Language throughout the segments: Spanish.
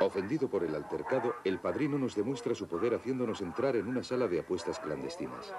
Ofendido por el altercado, el padrino nos demuestra su poder haciéndonos entrar en una sala de apuestas clandestinas.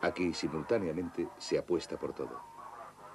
Aquí, simultáneamente, se apuesta por todo.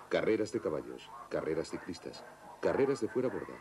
Carreras de caballos, carreras ciclistas, carreras de fuera borda.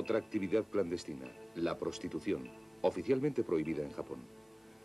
Otra actividad clandestina, la prostitución, oficialmente prohibida en Japón.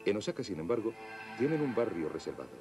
En Osaka, sin embargo, tienen un barrio reservado.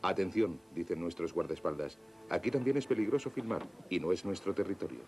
Atención, dicen nuestros guardaespaldas, aquí también es peligroso filmar y no es nuestro territorio.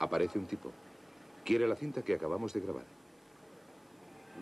Aparece un tipo. Quiere la cinta que acabamos de grabar.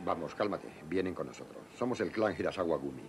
Vamos, cálmate. Vienen con nosotros. Somos el clan Hirasawa Gumi.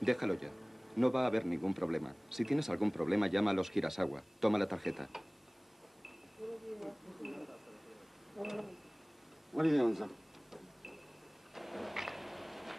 Déjalo ya. No va a haber ningún problema. Si tienes algún problema, llama a los Hirasawa. Toma la tarjeta.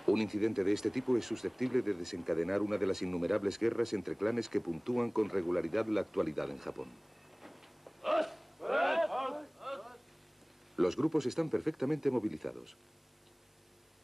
Un incidente de este tipo es susceptible de desencadenar una de las innumerables guerras entre clanes que puntúan con regularidad la actualidad en Japón. Los grupos están perfectamente movilizados.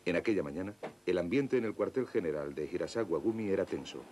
En aquella mañana, el ambiente en el cuartel general de Hirasawa Gumi era tenso.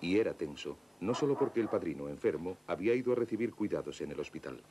Y era tenso, no solo porque el padrino enfermo había ido a recibir cuidados en el hospital.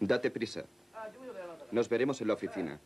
Date prisa. Nos veremos en la oficina.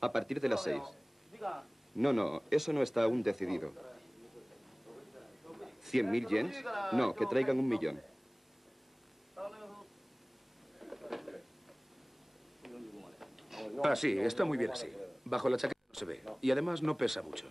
A partir de las seis. No, no, eso no está aún decidido. ¿Cien mil yens? No, que traigan un millón. Ah, sí, está muy bien así. Bajo la chaqueta no se ve. Y además no pesa mucho.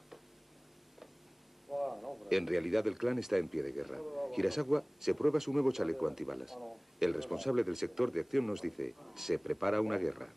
En realidad el clan está en pie de guerra. Hirasawa se prueba su nuevo chaleco antibalas. El responsable del sector de acción nos dice, se prepara una guerra.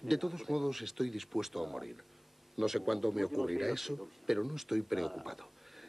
De todos modos, estoy dispuesto a morir. No sé cuándo me ocurrirá eso, pero no estoy preocupado.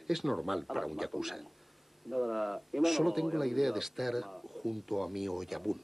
Es normal para un yakuza. Solo tengo la idea de estar junto a mi Oyabun.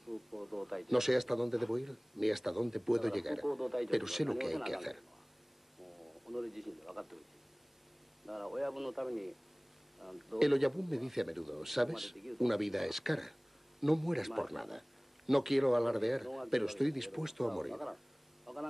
No sé hasta dónde debo ir, ni hasta dónde puedo llegar, pero sé lo que hay que hacer. El Oyabun me dice a menudo, ¿sabes? Una vida es cara. No mueras por nada. No quiero alardear, pero estoy dispuesto a morir.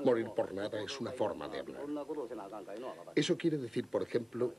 Morir por nada es una forma de hablar. Eso quiere decir, por ejemplo,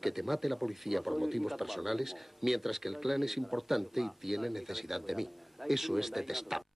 que te mate la policía por motivos personales, mientras que el clan es importante y tiene necesidad de mí. Eso es detestable.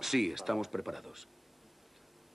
Sí, estamos preparados.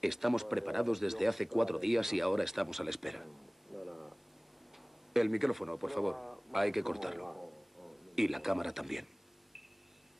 Estamos preparados desde hace cuatro días y ahora estamos a la espera. El micrófono, por favor. Hay que cortarlo. Y la cámara también.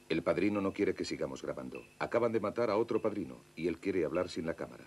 El padrino no quiere que sigamos grabando. Acaban de matar a otro padrino y él quiere hablar sin la cámara.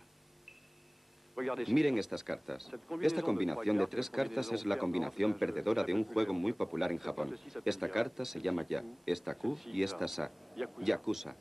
Miren estas cartas. Esta combinación de tres cartas es la combinación perdedora de un juego muy popular en Japón. Esta carta se llama Ya, esta Q y esta Sa. Yakuza.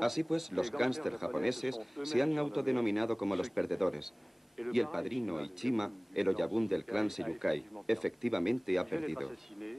Así pues, los gángsters japoneses se han autodenominado como los perdedores. Y el padrino Ichima, el Oyabun del clan Seyukai, efectivamente ha perdido.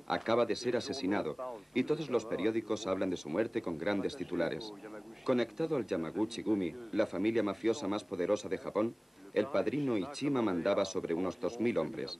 Acaba de ser asesinado y todos los periódicos hablan de su muerte con grandes titulares. Conectado al Yamaguchi-gumi, la familia mafiosa más poderosa de Japón, el padrino Ichima mandaba sobre unos 2.000 hombres.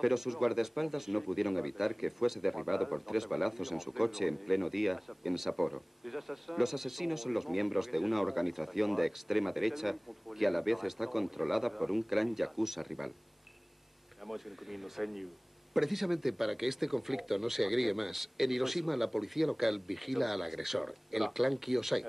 Pero sus guardaespaldas no pudieron evitar que fuese derribado por tres balazos en su coche en pleno día en Sapporo. Los asesinos son los miembros de una organización de extrema derecha que a la vez está controlada por un clan yakuza rival. Precisamente para que este conflicto no se agríe más, en Hiroshima la policía local vigila al agresor, el clan Kiyosai.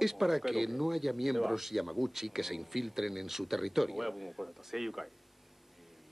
Es para que no haya miembros Yamaguchi que se infiltren en su territorio.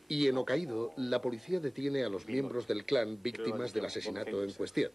Y en Hokkaido, la policía detiene a los miembros del clan víctimas del asesinato en cuestión.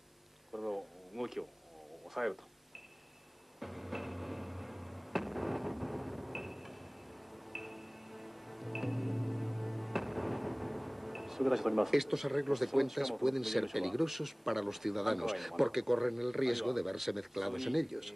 Estos arreglos de cuentas pueden ser peligrosos para los ciudadanos porque corren el riesgo de verse mezclados en ellos.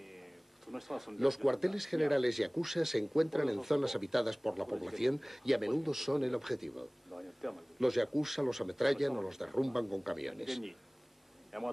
Los cuarteles generales Yakuza se encuentran en zonas habitadas por la población y a menudo son el objetivo. Los yakuza los ametrallan o los derrumban con camiones.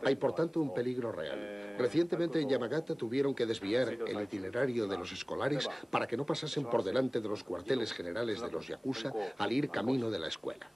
Hay por tanto un peligro real. Recientemente en Yamagata tuvieron que desviar el itinerario de los escolares para que no pasasen por delante de los cuarteles generales de los yakuza al ir camino de la escuela.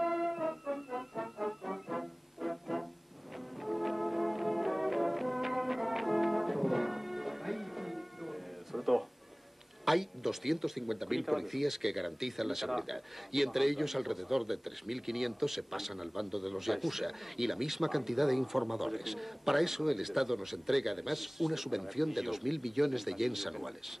250.000 policías que garantizan la seguridad. Y entre ellos alrededor de 3.500 se pasan al bando de los Yakuza y la misma cantidad de informadores. Para eso el Estado nos entrega además una subvención de 2.000 millones de yens anuales.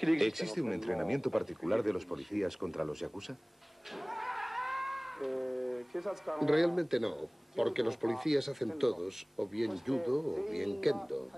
¿Existe un entrenamiento particular de los policías contra los yakuza? Realmente no, porque los policías hacen todos o bien judo o bien kendo.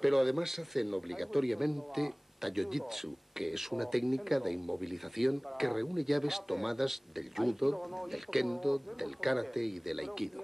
Pero además hacen obligatoriamente tayojitsu, que es una técnica de inmovilización que reúne llaves tomadas del judo, del kendo, del karate y del aikido.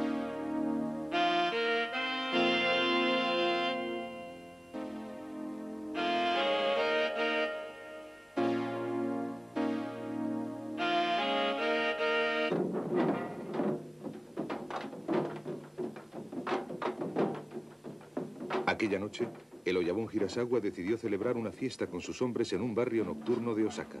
Aquella noche, el Oyabun Hirasawa decidió celebrar una fiesta con sus hombres en un barrio nocturno de Osaka.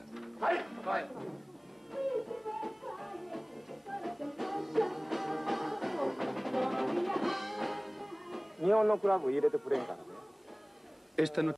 Esta noche...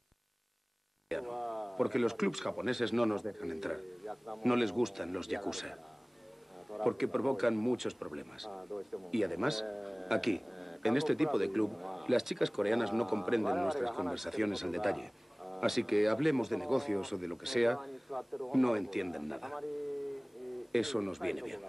Porque los clubs japoneses no nos dejan entrar. No les gustan los yakuza. Porque provocan muchos problemas. Y además, aquí, en este tipo de club, las chicas coreanas no comprenden nuestras conversaciones al detalle. Así que hablemos de negocios o de lo que sea, no entienden nada. Eso nos viene bien.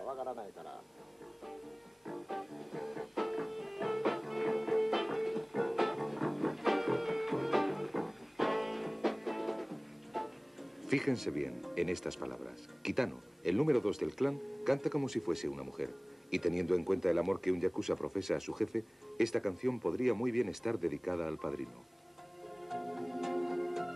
Fíjense bien en estas palabras. Kitano, el número dos del clan, canta como si fuese una mujer. Y teniendo en cuenta el amor que un yakuza profesa a su jefe, esta canción podría muy bien estar dedicada al padrino.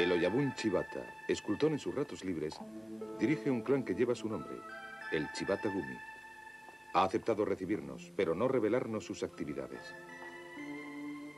El Oyabun Chibata, escultor en sus ratos libres, dirige un clan que lleva su nombre, el Chibata Gumi. Ha aceptado recibirnos, pero no revelarnos sus actividades.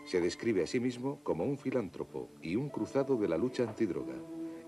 Se describe a sí mismo como un filántropo y un cruzado de la lucha antidroga.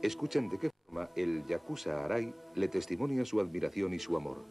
Escuchan de qué forma el Yakuza Arai le testimonia su admiración y su amor.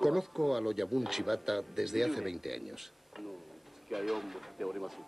Conozco al Oyabun Chibata desde hace 20 años.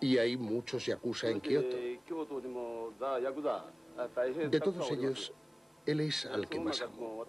Y hay muchos yakuza en Kioto. De todos ellos, él es al que más amo.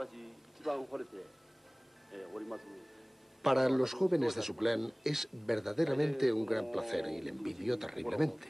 Para los jóvenes de su clan es verdaderamente un gran placer y le envidio terriblemente.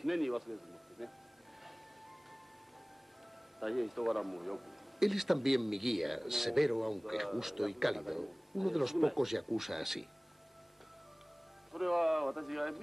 Él es también mi guía, severo aunque justo y cálido, uno de los pocos yakuza así.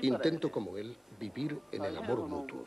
Intento como él vivir en el amor mutuo.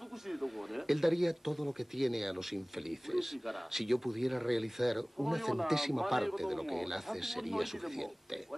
Él daría todo lo que tiene a los infelices. Si yo pudiera realizar una centésima parte de lo que él hace sería suficiente.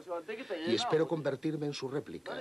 Y espero convertirme en su réplica.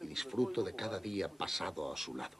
y disfruto de cada día pasado a su lado.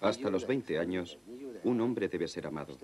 Hasta los 20 años, un hombre debe ser amado.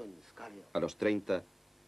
A los 30,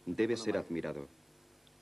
debe ser admirado.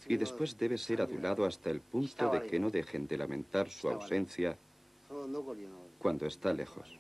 Y después debe ser adulado hasta el punto de que no dejen de lamentar su ausencia cuando está lejos.